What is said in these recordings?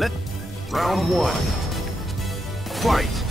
Let Round one. Fight!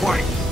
Wait!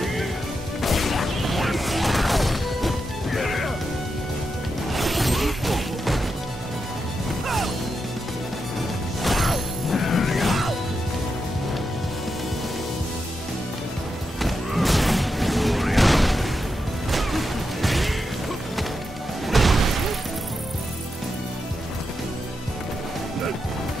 Fight!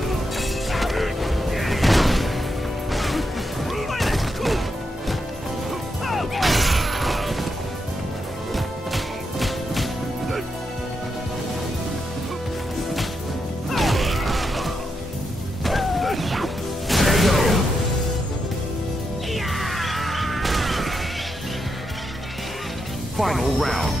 Final round.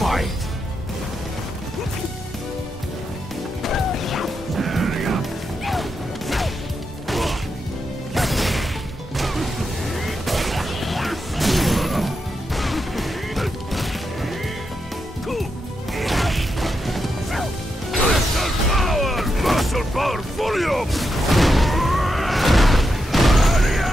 Fight!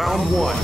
Round one.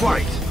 Fight!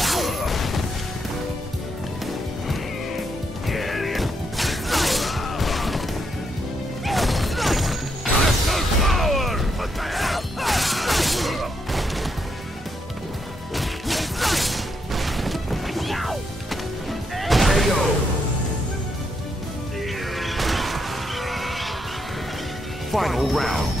Final round.